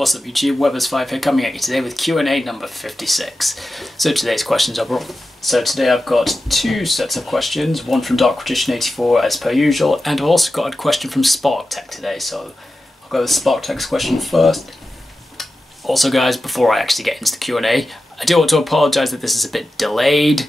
What's up YouTube, Webbers5 here coming at you today with Q&A number 56. So today's questions are brought. So today I've got two sets of questions, one from Dark Magician 84 as per usual, and I've also got a question from SparkTech today, so I'll go with SparkTech's question first. Also guys, before I actually get into the Q&A, I do want to apologise that this is a bit delayed.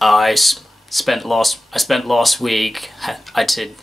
I spent last I spent last week I did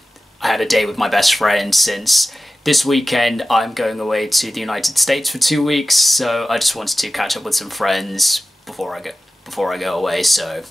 I had a day with my best friend since this weekend I'm going away to the United States for two weeks, so I just wanted to catch up with some friends before I go before I go away. So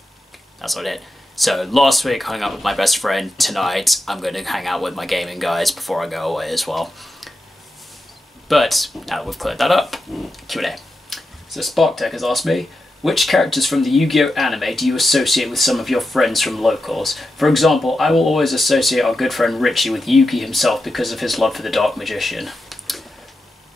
that's what I did. So last week hung out with my best friend. Tonight I'm going to hang out with my gaming guys before I go away as well. But now that we've cleared that up, Q&A. So SparkTech has asked me, which characters from the Yu-Gi-Oh! anime do you associate with some of your friends from locals? For example, I will always associate our good friend Richie with Yugi himself because of his love for the Dark Magician.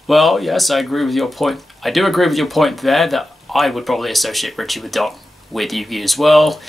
Well, yes, I agree with your point. I do agree with your point there that I would probably associate Richie with Dark with Yugi as well,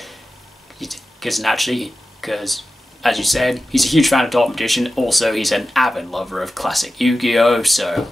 because naturally, because as you said, he's a huge fan of Dark Magician. Also, he's an avid lover of classic Yu-Gi-Oh, so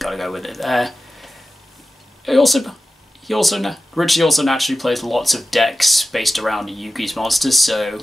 gotta go with it there. He also he also Richie also naturally plays lots of decks based around Yugi's monsters, so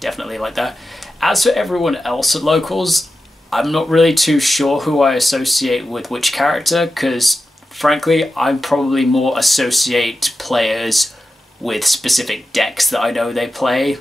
definitely like that. As for everyone else at locals, I'm not really too sure who I associate with which character, because frankly, I probably more associate players with specific decks that I know they play,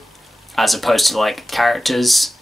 as opposed to like characters.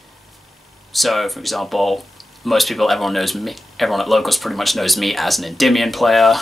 So, for example, most people, everyone knows me, everyone at locals pretty much knows me as an Endymion player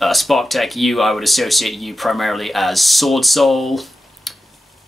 uh, SparkTech, you, I would associate you primarily as Sword Soul.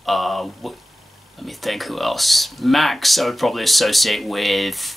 Uh, let me think who else. Max, I would probably associate with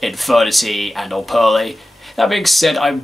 Infernity and Old Pearly. That being said, I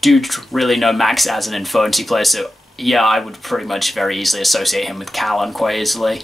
do really know Max as an Infernity player, so yeah, I would pretty much very easily associate him with Kalin quite easily.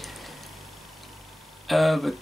Uh, but,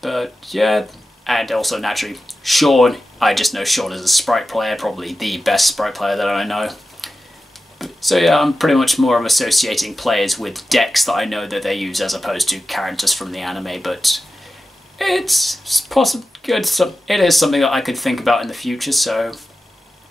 but yeah, and also naturally Sean. I just know Sean as a Spright player, probably the best Spright player that I know. So yeah, I'm pretty much more of associating players with decks that I know that they use as opposed to characters from the anime, but it's possible good. So it is something that I could think about in the future, so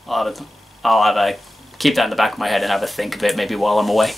I'll have, a, I'll have a keep that in the back of my head and have a think of it maybe while I'm away.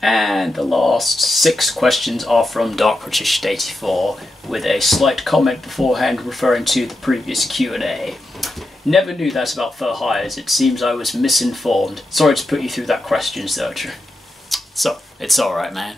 And the last six questions are from Dark Magician 84 with a slight comment beforehand referring to the previous Q&A. Never knew that about fur hires, it seems I was misinformed. Sorry to put you through that question searcher. So, it's alright man.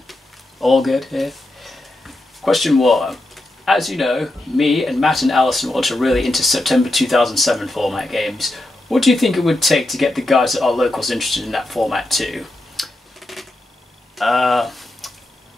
All good here? Question 1. As you know, me and Matt and Allison are really into September 2007 format games. What do you think it would take to get the guys at our locals interested in that format too? Uh,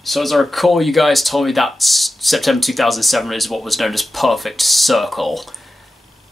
so as I recall, you guys told me that September 2007 is what was known as Perfect Circle.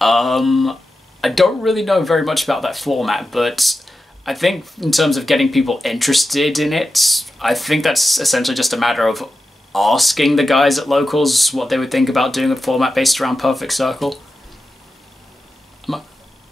Um, I don't really know very much about that format, but I think in terms of getting people interested in it, I think that's essentially just a matter of asking the guys at locals what they would think about doing a format based around Perfect Circle.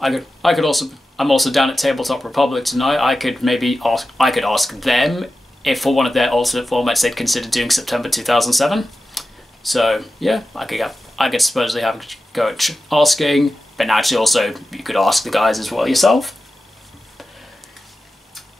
I could, I could also, I'm also down at Tabletop Republic tonight. I could maybe ask, I could ask them if for one of their alternate formats they'd consider doing September 2007. So yeah, I could I could supposedly have a at asking, but naturally also you could ask the guys as well yourself.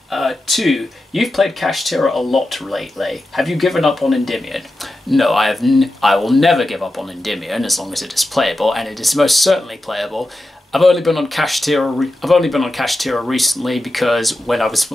Uh, two, you've played Cash Kashtira a lot lately. Have you given up on Endymion? No, I have. N I will never give up on Endymion as long as it is playable, and it is most certainly playable. I've only been on Cash Kashtira. I've only been on Cash Kashtira recently because when I was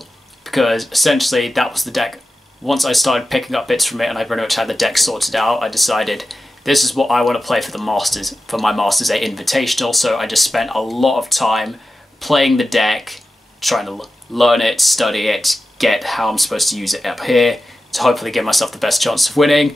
because essentially that was the deck. Once I started picking up bits from it and I pretty much had the deck sorted out, I decided this is what I want to play for the Masters, for my Masters 8 Invitational, so I just spent a lot of time playing the deck, trying to learn it, study it, get how I'm supposed to use it up here, to hopefully give myself the best chance of winning.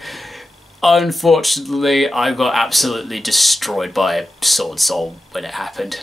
Unfortunately, I got absolutely destroyed by Sword Soul when it happened.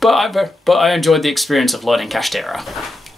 But I, uh, but I enjoyed the experience of learning Kashtira.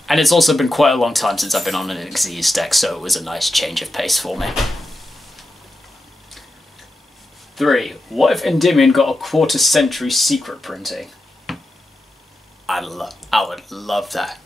And it's also been quite a long time since I've been on an Xyz deck, so it was a nice change of pace for me. 3. What if Endymion got a quarter century secret printing? I, lo I would love that.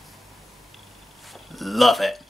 Love it.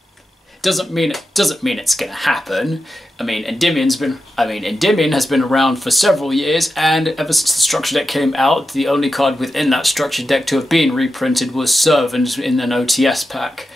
Doesn't mean it doesn't mean it's going to happen. I mean, Endymion's been I mean, Endymion has been around for several years, and ever since the structure deck came out, the only card within that structure deck to have been reprinted was Servant in an OTS pack.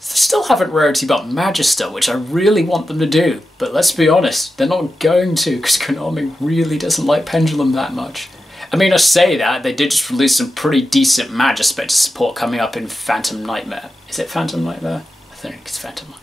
They still haven't rarity about Magister, which I really want them to do, but let's be honest, they're not going to because Konami really doesn't like Pendulum that much. I mean, I say that, they did just release some pretty decent Majespecter support coming up in Phantom Nightmare. Is it Phantom Nightmare? It's Phantom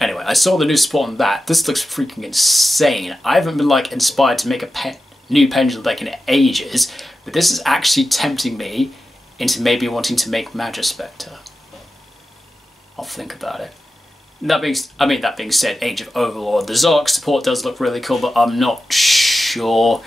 Anyway, I saw the new support on that. This looks freaking insane. I haven't been like inspired to make a pe new pendulum deck in ages, but this is actually tempting me into maybe wanting to make Majespecter. I'll think about it. That being, I mean, that being said, Age of Overlord, the Zolok support does look really cool, but I'm not sure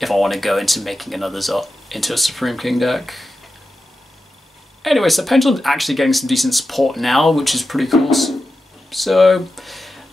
if I want to go into making another Zolok into a Supreme King deck. Anyway, so Pendulum's actually getting some decent support now, which is pretty cool. So,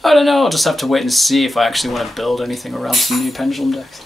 I don't know, I'll just have to wait and see if I actually want to build anything around some new Pendulum decks.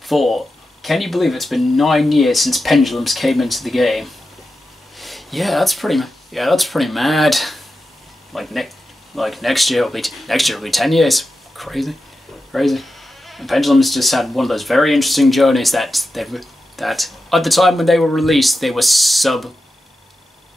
Four, can you believe it's been nine years since Pendulums came into the game? Yeah, that's pretty. Yeah, that's pretty mad. Like next, like next year will be next year will be ten years. Crazy, crazy. And Pendulums just had one of those very interesting journeys that they that at the time when they were released they were sub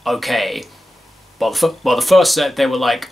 okay. Well, the, well, the first set they were like,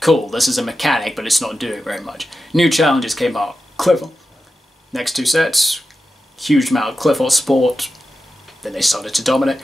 cool, this is a mechanic, but it's not doing very much. New Challengers came out. Cliff. Next two sets, huge amount of Qliphort support. Then they started to dominate.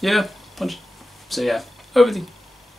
Yeah, punch. So yeah, over the.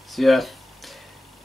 So yeah,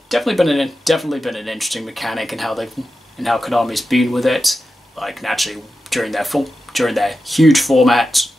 definitely been an definitely been an interesting mechanic and how they and how Konami's been with it. Like naturally during their full during their huge format,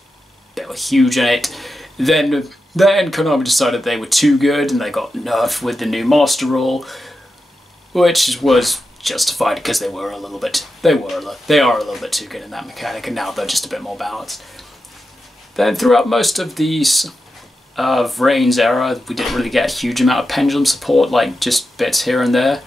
they were huge in it. Then then Konami decided they were too good and they got nerfed with the new Master Rule, which was justified because they were a little bit they were a, they are a little bit too good in that mechanic and now they're just a bit more balanced. Then throughout most of these of VRAINS era, we didn't really get a huge amount of pendulum support, like just bits here and there.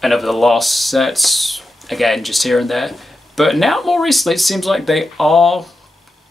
And over the last sets, again, just here and there. But now, more recently, it seems like they are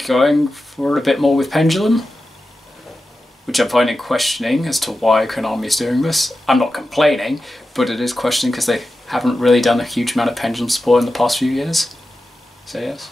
going for a bit more with pendulum, which I'm finding questioning as to why Konami is doing this. I'm not complaining, but it is questioning because they haven't really done a huge amount of pendulum support in the past few years. So yes,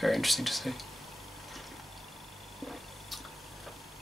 very interesting to see.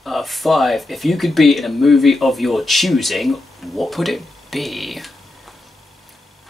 Uh, five. If you could be in a movie of your choosing, what would it be?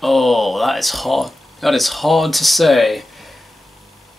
Oh, that is hard. That is hard to say.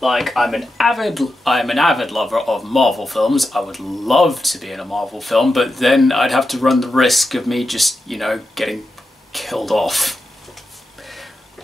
Like, I'm an avid, I'm an avid lover of Marvel films. I would love to be in a Marvel film, but then I'd have to run the risk of me just, you know, getting killed off.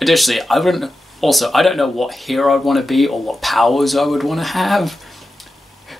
Additionally, I wouldn't. Also, I don't know what hero I'd want to be or what powers I would want to have.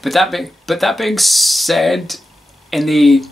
But that being, but that being said, in the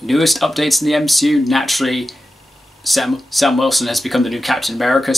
newest updates in the MCU, naturally, Sam Sam Wilson has become the new Captain America.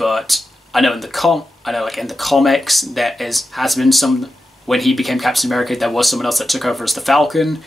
But I know in the com, I know like in the comics, there is has been some when he became Captain America, there was someone else that took over as the Falcon.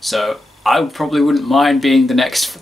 So I probably wouldn't mind being the next.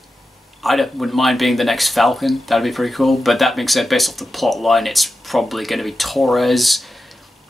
I wouldn't mind being the next Falcon. That'd be pretty cool. But that being said, based off the plot line, it's probably going to be Torres,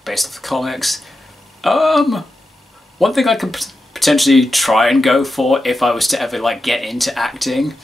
based off the comics. Um, one thing I could potentially try and go for if I was to ever like get into acting,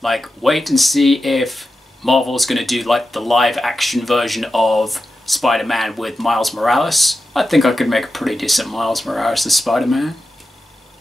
like wait and see if Marvel's going to do like the live action version of Spider-Man with Miles Morales. I think I could make a pretty decent Miles Morales as Spider-Man,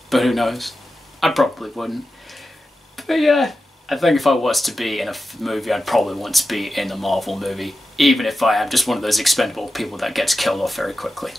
but who knows? I probably wouldn't. But yeah, I think if I was to be in a movie, I'd probably want to be in a Marvel movie, even if I am just one of those expendable people that gets killed off very quickly.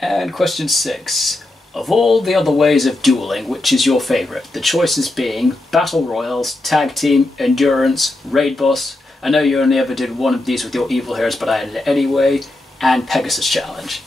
And question six. Of all the other ways of dueling, which is your favourite? The choices being Battle Royals, Tag Team, Endurance, Raid Boss. I know you only ever did one of these with your Evil Heroes, but I did it anyway. And Pegasus Challenge.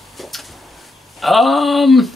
Um.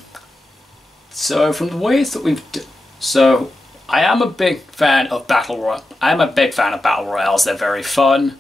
So from the ways that we've, so I am a big fan of battle royale. I am a big fan of battle royales. They're very fun.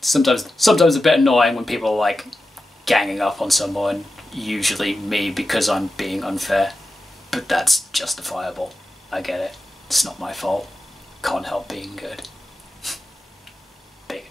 Sometimes, sometimes a bit annoying when people are like ganging up on someone usually me because I'm being unfair. But that's justifiable. I get it. It's not my fault. Can't help being good. big.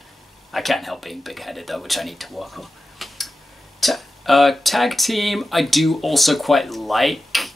I can't help being big-headed though, which I need to work on. Ta Uh, tag team, I do also quite like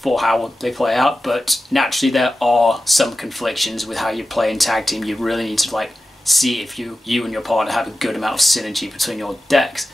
for how they play out, but naturally there are some conflictions with how you play in tag team. You really need to like see if you you and your partner have a good amount of synergy between your decks.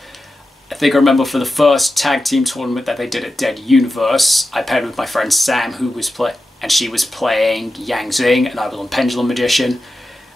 I think I remember for the first tag team tournament that they did at Dead Universe, I paired with my friend Sam, who was play and she was playing Yang Zing, and I was on Pendulum Magician.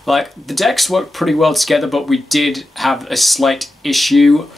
Like the decks worked pretty well together, but we did have a slight issue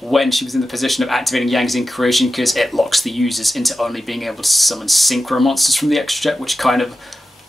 when she was in the position of activating Yang Zing Creation because it locks the users into only being able to summon synchro monsters from the extra deck, which kind of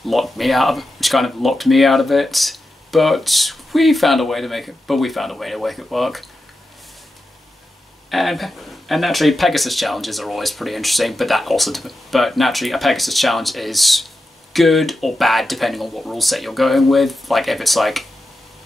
locked me out of which kind of locked me out of it. But we found a way to make it. But we found a way to make it work. And and naturally, Pegasus challenges are always pretty interesting. But that also, but naturally, a Pegasus challenge is good or bad depending on what rule set you're going with. Like if it's like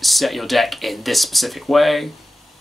set your deck in this specific way,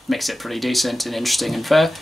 makes it pretty decent and interesting and fair.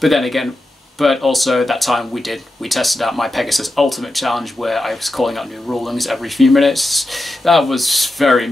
But then again, but also that time we did we tested out my Pegasus Ultimate Challenge where I was calling out new rulings every few minutes. That was very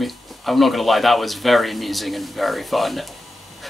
I'm not gonna lie, that was very amusing and very fun.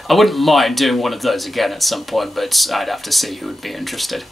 I wouldn't mind doing one of those again at some point, but I'd have to see who would be interested.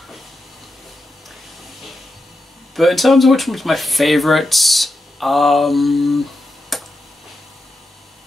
But in terms of which one's my favourite, um,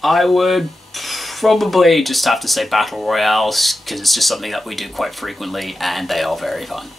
I would probably just have to say Battle Royales, because it's just something that we do quite frequently, and they are very fun.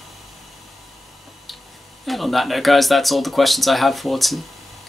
And on that note, guys, that's all the questions I have for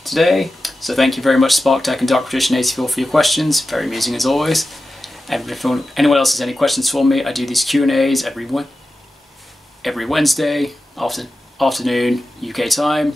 today. So thank you very much, SparkTech and Dark Magician 84 for your questions. Very amusing as always. And if anyone else has any questions for me, I do these Q&As every, every Wednesday, often afternoon UK time.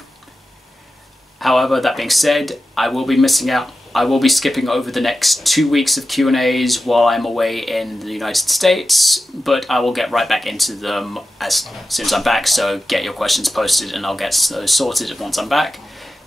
However, that being said, I will be missing out. I will be skipping over the next two weeks of Q&As while I'm away in the United States, but I will get right back into them as soon as I'm back, so get your questions posted and I'll get those sorted once I'm back.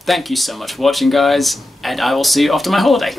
Thank you so much for watching, guys, and I will see you after my holiday.